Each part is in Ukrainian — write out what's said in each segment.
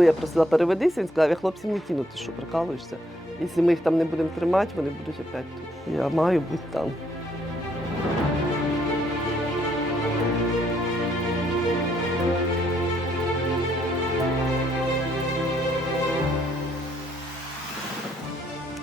коли я просила переведися, він сказав, я хлопців не кину, ти що, прикалуєшся? Якщо ми їх там не будемо тримати, вони будуть опять тут. Я маю бути там.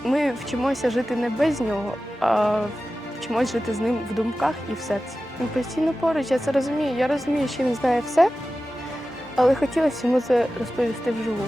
Ми вчимося жити не без нього, а вчимося жити з ним в думках і в серці. Він постійно поруч, я це розумію. Я розумію, що він знає все, але хотілося йому це розповісти вживу.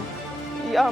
Я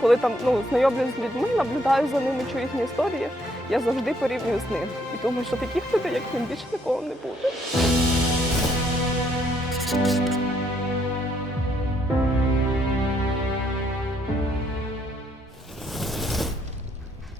коли там ну, знайомлюсь з людьми, наблюдаю за ними, чую їхні історії, я завжди порівнюю з ним. І думаю, що таких людей, як він, більше нікого не буде.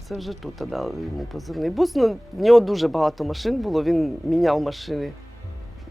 Це вже тут дали йому позивний бус. Ну, в нього дуже багато машин було, він міняв машини,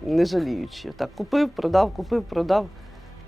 не жаліючи. Так, купив, продав, купив, продав.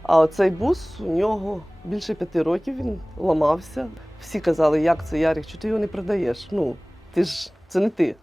А оцей бус у нього більше п'яти років він ламався. Всі казали, як це Ярик, що ти його не продаєш? Ну, ти ж це не ти.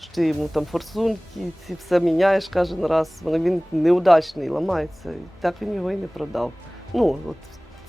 Що ти йому там форсунки, ці все міняєш кожен раз. Він неудачний, ламається. І так він його і не продав. Ну, от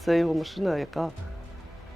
це його машина, яка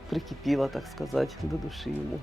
прикипіла, так сказати, до душі йому.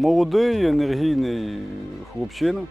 Молодий, енергійний хлопчина.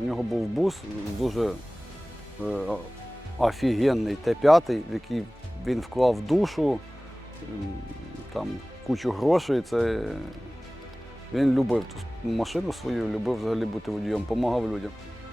У нього був бус дуже е, офігенний Т5, в який він вклав душу, там кучу грошей. Це він любив ту машину свою, любив взагалі бути водієм, допомагав людям.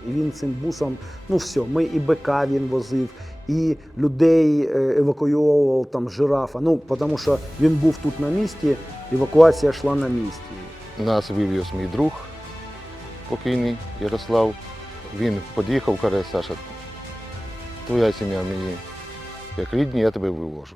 І він цим бусом, ну все, ми і БК він возив, і людей е, евакуйовував там жирафа. Ну, тому що він був тут на місці, евакуація йшла на місці. Нас вивіз мій друг покійний Ярослав. Він під'їхав, каже, Саша, твоя сім'я мені як рідні, я тебе вивожу.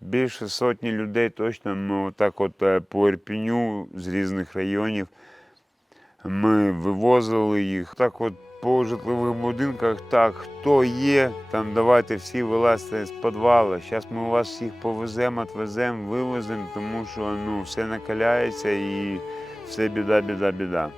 Більше сотні людей точно ми отак от е, по Ірпіню з різних районів ми вивозили їх. Так от по житлових будинках, так, хто є, там давайте всі вилазьте з підвалу. Зараз ми вас всіх повеземо, відвеземо, вивеземо, тому що ну, все накаляється і все біда, біда, біда.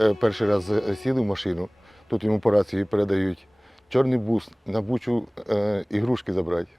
Е, Перший раз сіли в машину, тут йому по рації передають чорний бус на бучу е, ігрушки забрати.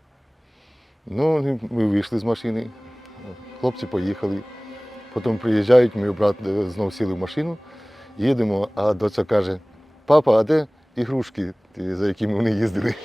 Ну, ми вийшли з машини, хлопці поїхали. Потім приїжджають, ми брат знову знов сіли в машину, їдемо, а доця каже, папа, а де ігрушки, за якими вони їздили?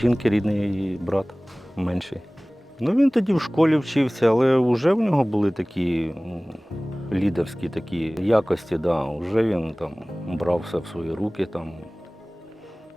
Жінки рідний брат менший. Ну він тоді в школі вчився, але вже в нього були такі лідерські такі якості, да. Вже він там брав все в свої руки, там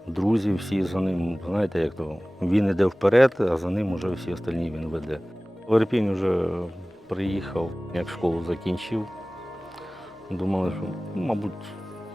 друзі всі за ним. Знаєте, як то він іде вперед, а за ним уже всі остальні він веде. В вже приїхав, як школу закінчив. Думали, що, мабуть,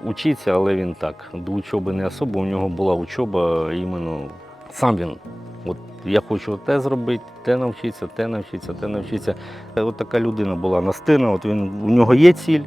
учиться, але він так. До учоби не особо. У нього була учоба іменно сам він. От я хочу те зробити, те навчитися, те навчитися, те навчитися. От така людина була настирна, от він, у нього є ціль,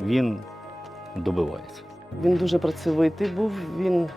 він добивається. Він дуже працьовитий був, він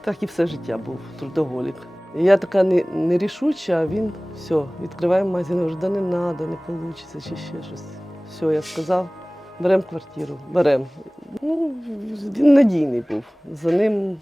так і все життя був, трудоголік. Я така не, нерішуча, а він все, відкриваємо магазин, вже да не треба, не вийде, чи ще щось. Все, я сказав, беремо квартиру, беремо. Ну, він надійний був. За ним,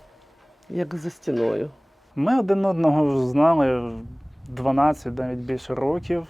як за стіною. Ми один одного знали 12, навіть більше років.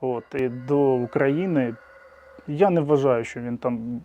От, і до України я не вважаю, що він там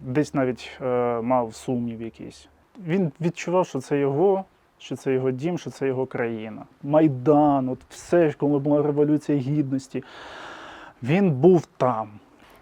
десь навіть е, мав сумнів якийсь. Він відчував, що це його, що це його дім, що це його країна. Майдан, от все, коли була Революція Гідності. Він був там.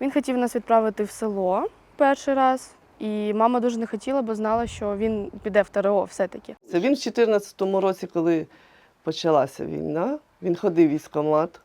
Він хотів нас відправити в село перший раз, і мама дуже не хотіла, бо знала, що він піде в ТРО все-таки. Це він в 2014 році, коли почалася війна, він ходив в військкомат,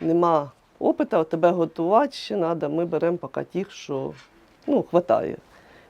нема опиту, а тебе готувати ще треба, ми беремо поки тих, що ну, хватає.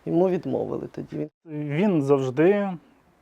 Йому відмовили тоді. Він Він завжди,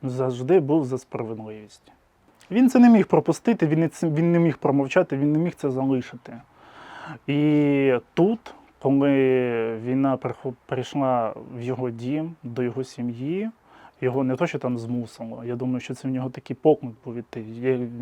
завжди був за справедливість. Він це не міг пропустити, він не, він не міг промовчати, він не міг це залишити. І тут, Коли війна прийшла в його дім, до його сім'ї, його не то, що там змусило. Я думаю, що це в нього такий поклик був іти.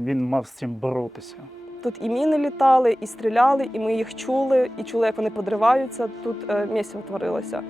Він мав з цим боротися. Тут і міни літали, і стріляли, і ми їх чули, і чули, як вони подриваються. Тут е, місяць творилося.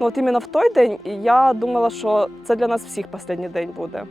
Ну, от іменно в той день я думала, що це для нас всіх останній день буде.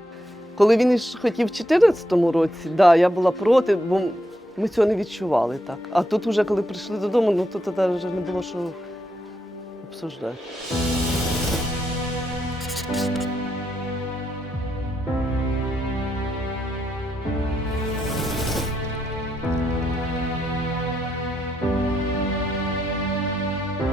Коли він хотів в 2014 році, да, я була проти, бо ми цього не відчували так. А тут, уже, коли прийшли додому, ну тоді вже не було що обсуждати.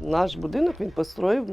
Наш будинок він построїв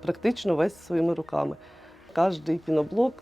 практично весь своїми руками. Кожний піноблок,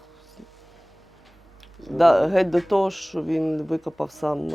да, геть до того, що він викопав сам е,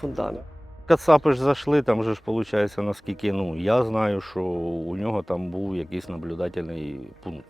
фундамент. Кацапи ж зайшли, там же ж виходить, наскільки ну, я знаю, що у нього там був якийсь наблюдательний пункт.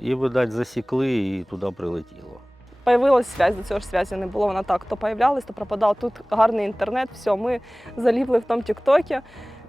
І, видать, засікли і туди прилетіло. Появилась связь, до цього ж зв'язі не було. Вона так то появлялась, то пропадав. Тут гарний інтернет, все, ми заліпли в тому Тіктокі.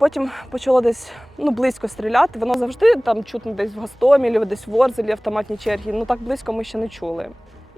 Потім почало десь ну, близько стріляти. Воно завжди там чутно десь в Гостомілі, десь в Орзелі, автоматні черги. Ну так близько ми ще не чули.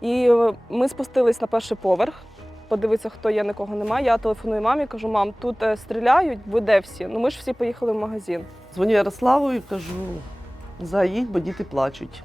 І е, ми спустились на перший поверх, подивитися, хто є, нікого немає. Я телефоную мамі, кажу, мам, тут е, стріляють, ви де всі? Ну ми ж всі поїхали в магазин. Дзвоню Ярославу і кажу: заїдь, бо діти плачуть.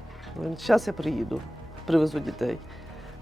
Зараз я приїду, привезу дітей.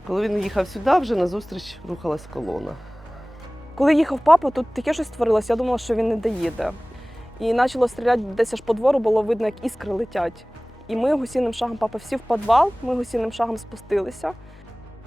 Коли він їхав сюди, вже назустріч рухалась колона. Коли їхав папа, тут таке щось творилося, я думала, що він не доїде. І почало стріляти десь аж по двору, було видно, як іскри летять. І ми гусіним шагом, папа сів в підвал, ми гусіним шагом спустилися.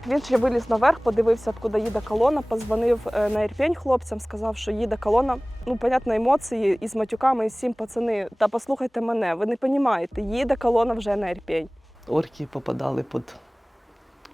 Він ще виліз наверх, подивився, откуда їде колона, позвонив е, на Ірпінь хлопцям, сказав, що їде колона. Ну, понятно, емоції із матюками, і всім пацани. Та послухайте мене, ви не розумієте, їде колона вже на Ірпінь. Орки попадали під.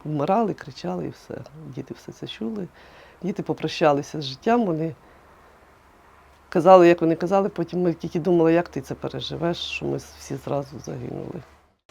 Вмирали, кричали і все. Діти все це чули. Діти попрощалися з життям, вони казали, як вони казали, потім ми тільки думали, як ти це переживеш, що ми всі зразу загинули.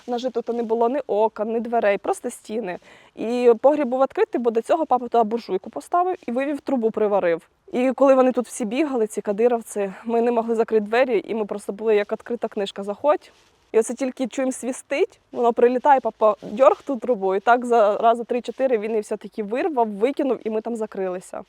На житу то не було ні окон, ні дверей, просто стіни. І погріб був відкритий, бо до цього папа туди буржуйку поставив і вивів трубу, приварив. І коли вони тут всі бігали, ці кадировці, ми не могли закрити двері, і ми просто були як відкрита книжка, заходь. І оце тільки чуємо свістить, воно прилітає, папа дьорг ту трубу, і так за рази три-чотири він її все-таки вирвав, викинув, і ми там закрилися.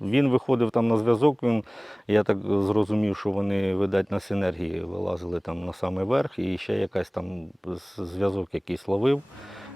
Він виходив там на зв'язок, він, я так зрозумів, що вони, видать, на синергії вилазили там на самий верх, і ще якась там зв'язок якийсь ловив,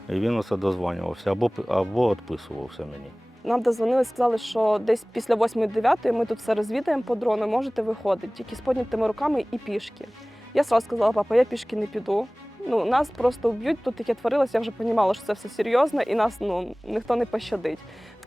і він оце дозванювався або, або відписувався мені. Нам дозвонили, сказали, що десь після 8-9 ми тут все розвідаємо по дрону, можете виходити, тільки з піднятими руками і пішки. Я сразу сказала, папа, я пішки не піду. Ну, нас просто вб'ють, тут таке творилось, я вже розуміла, що це все серйозно і нас ну, ніхто не пощадить.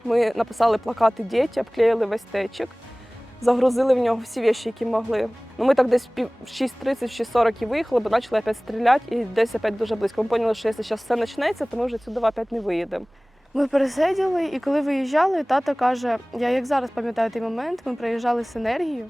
Ми написали плакати діти, обклеїли весь течик, загрузили в нього всі речі, які могли. Ну, ми так десь в пів- в 6.30, в 6.40 і виїхали, бо почали опять стріляти і десь опять дуже близько. Ми поняли, що якщо зараз все почнеться, то ми вже сюди опять не виїдемо. Ми пересиділи, і коли виїжджали, тато каже: я як зараз пам'ятаю той момент, ми приїжджали з енергією,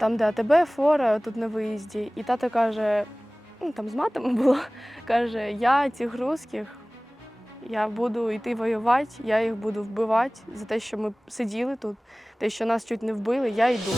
там, де АТБ, фора, тут на виїзді. І тато каже, ну там з матами було, каже, я цих русських, я буду йти воювати, я їх буду вбивати за те, що ми сиділи тут, те, що нас чуть не вбили, я йду.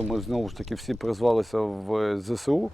Разом ми знову ж таки всі призвалися в ЗСУ.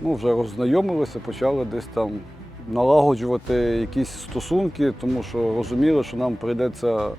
Ну, вже роззнайомилися, почали десь там налагоджувати якісь стосунки, тому що розуміли, що нам прийдеться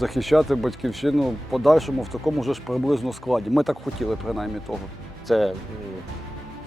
захищати батьківщину в подальшому в такому ж приблизно складі. Ми так хотіли, принаймні того. Це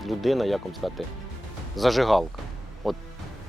людина, як вам сказати, зажигалка. От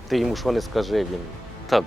ти йому що не скажи, він. Та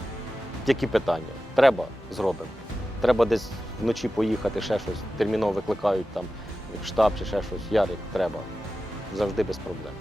які питання? Треба, зробимо. Треба десь вночі поїхати, ще щось, терміново викликають там в штаб чи ще щось. Ярик, треба. Завжди без проблем.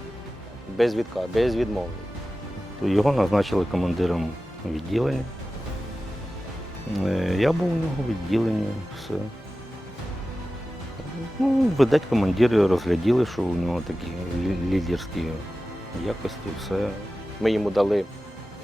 Без відка, без відмови. Його назначили командиром відділення. Е, Я був у нього в відділенні, все. Ну, видать, командири розгляділи, що у нього такі лідерські якості, все. Ми йому дали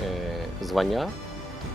е, звання,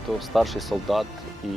тобто старший солдат, і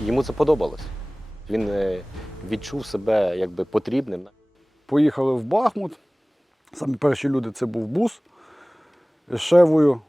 йому це подобалось. Він е, відчув себе якби потрібним. Поїхали в Бахмут. Самі перші люди це був бус з Шевою.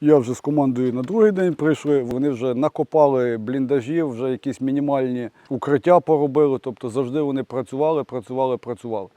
Я вже з командою на другий день прийшли. Вони вже накопали бліндажів, вже якісь мінімальні укриття поробили. Тобто завжди вони працювали, працювали, працювали.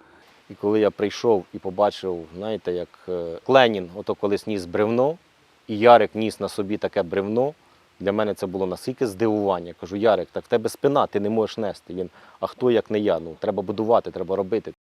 І коли я прийшов і побачив, знаєте, як е, Ленін, ото колись ніс бревно, і Ярик ніс на собі таке бревно. Для мене це було настільки здивування. Кажу, Ярик, так в тебе спина, ти не можеш нести. Він, а хто як не я? Ну треба будувати, треба робити.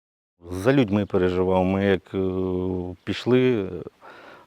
За людьми переживав. Ми як е, пішли,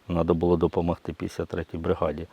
треба було допомогти 53-й бригаді.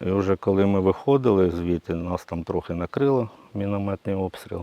І вже коли ми виходили звідти, нас там трохи накрило мінометний обстріл,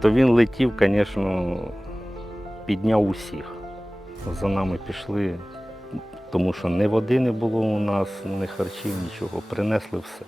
то він летів, звісно, підняв усіх. За нами пішли, тому що ні води не було у нас, ні харчів, нічого. Принесли все.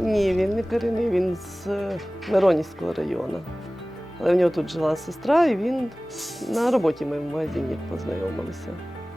Ні, він не корінний, він з е, Миронівського району. Але в нього тут жила сестра, і він на роботі ми в магазині познайомилися.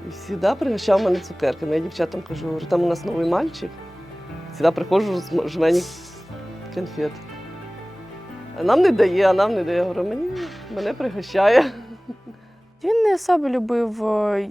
І завжди пригощав мене цукерками. Я дівчатам кажу, говорю, там у нас новий мальчик. Завжди приходжу з жмені конфет. А нам не дає, а нам не дає. Я говорю, мені мене пригощає. Він не особо любив е,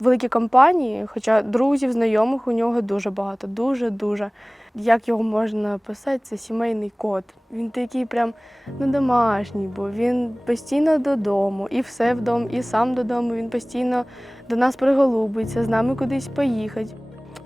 великі компанії, хоча друзів, знайомих у нього дуже багато, дуже-дуже. Як його можна описати, це сімейний кот. Він такий прям ну, домашній, бо він постійно додому, і все вдома, і сам додому. Він постійно до нас приголубиться, з нами кудись поїхати.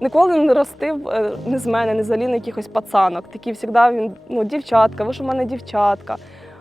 Ніколи не ростив е, ні з мене, ні з Аліни якихось пацанок. Такі завжди він, ну, дівчатка, ви ж у мене дівчатка.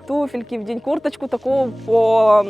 Туфельки в день, курточку таку по,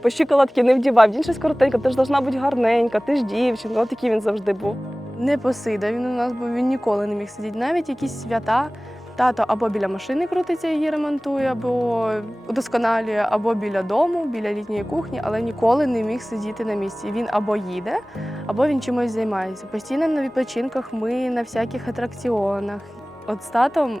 по щиколотки не вдівав. День щось коротенько, ти ж должна бути гарненька, ти ж дівчинка. От такий він завжди був. Не посида, він у нас був, він ніколи не міг сидіти. Навіть якісь свята. Тато або біля машини крутиться, її ремонтує, або удосконалює, або біля дому, біля літньої кухні, але ніколи не міг сидіти на місці. Він або їде, або він чимось займається. Постійно на відпочинках ми на всяких атракціонах. От з татом,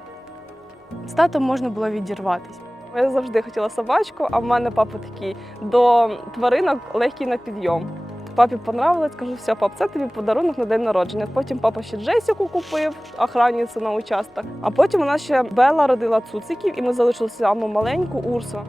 з татом можна було відірватися. Я завжди хотіла собачку, а в мене папа такий до тваринок легкий на підйом. Папі понравилось, кажу, все, пап, це тобі подарунок на день народження. Потім папа ще Джесіку купив, охранницю на участок. А потім у нас ще Белла родила цуциків, і ми залишили саму маленьку Урсу.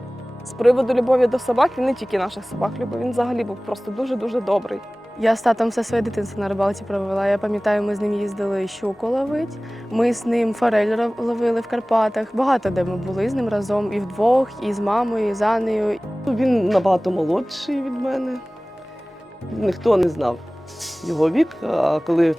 З приводу любові до собак він не тільки наших собак любив, він взагалі був просто дуже-дуже добрий. Я з татом все своє дитинство на рибалці провела. Я пам'ятаю, ми з ним їздили щуку ловити. Ми з ним форель ловили в Карпатах. Багато де ми були з ним разом і вдвох, і з мамою, і з Анею. Він набагато молодший від мене. Ніхто не знав його вік, а коли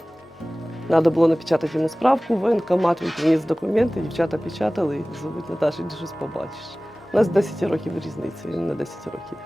треба було напечатати йому справку, воєнкомат він приніс документи, дівчата печатали і зовуть Наташа, ти щось побачиш. У нас 10 років різниця, він на 10 років.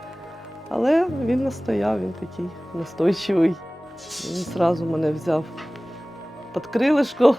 Але він настояв, він такий настойчивий. Він одразу мене взяв під крилишко,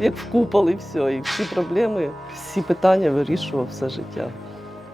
як в купол, і все. І всі проблеми, всі питання вирішував все життя.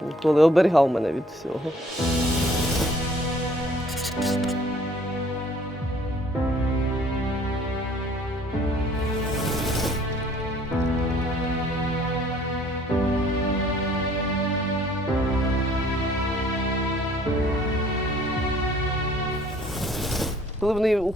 Ніколи оберігав мене від всього.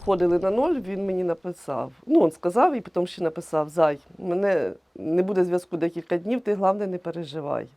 Уходили на ноль, він мені написав. Ну, він сказав і потім ще написав: Зай, мене не буде зв'язку декілька днів, ти головне не переживай.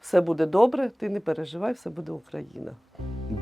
Все буде добре, ти не переживай, все буде Україна.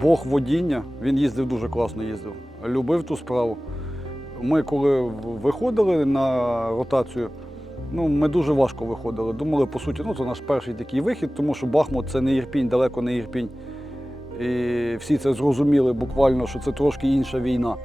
Бог водіння, він їздив дуже класно їздив, любив ту справу. Ми коли виходили на ротацію, ну, ми дуже важко виходили. Думали, по суті, ну, це наш перший такий вихід, тому що Бахмут це не Ірпінь, далеко не Ірпінь. І всі це зрозуміли буквально, що це трошки інша війна.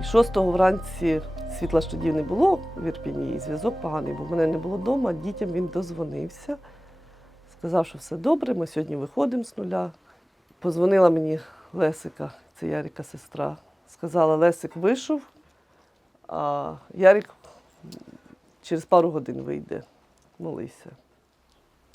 І шостого вранці світла тоді не було в Ірпіні, і зв'язок поганий, бо мене не було вдома. Дітям він дозвонився. Сказав, що все добре, ми сьогодні виходимо з нуля. Позвонила мені Лесика, це Ярика сестра. Сказала, Лесик вийшов, а Ярик через пару годин вийде. Молися.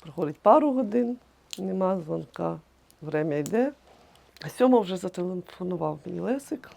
Проходить пару годин, нема дзвонка, время йде. А сьома вже зателефонував мені Лесик.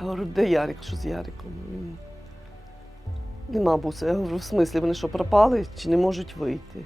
Я говорю, де Ярик? Що з Яриком? Він... Нема буса. Я говорю, в смислі, вони що, пропали чи не можуть вийти?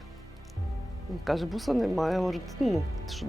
Він каже, буса немає. Я говорю, ну, що?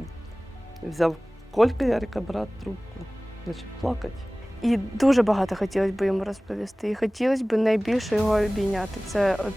Взяв Колька Ярика, брат, трубку, почав плакати. І дуже багато хотілося б йому розповісти. І хотілося б найбільше його обійняти. Це от,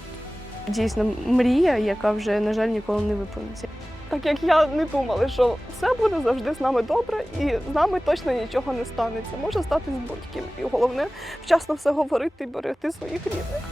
дійсно мрія, яка вже, на жаль, ніколи не виповниться. Так як я не думала, що все буде завжди з нами добре, і з нами точно нічого не станеться. Може статись будь-ким. І головне вчасно все говорити і берегти своїх рідних.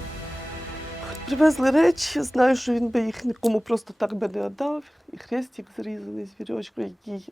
Привезли речі, знаю, що він би їх нікому просто так би не віддав. І хрестик зрізали з вірьочкою, який.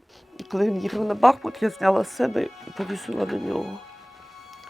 Коли він їхав на Бахмут, я зняла з себе і повісила до нього.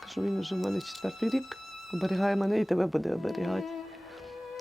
Кажу, він вже в мене четвертий рік, оберігає мене і тебе буде оберігати.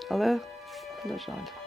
Але, на жаль.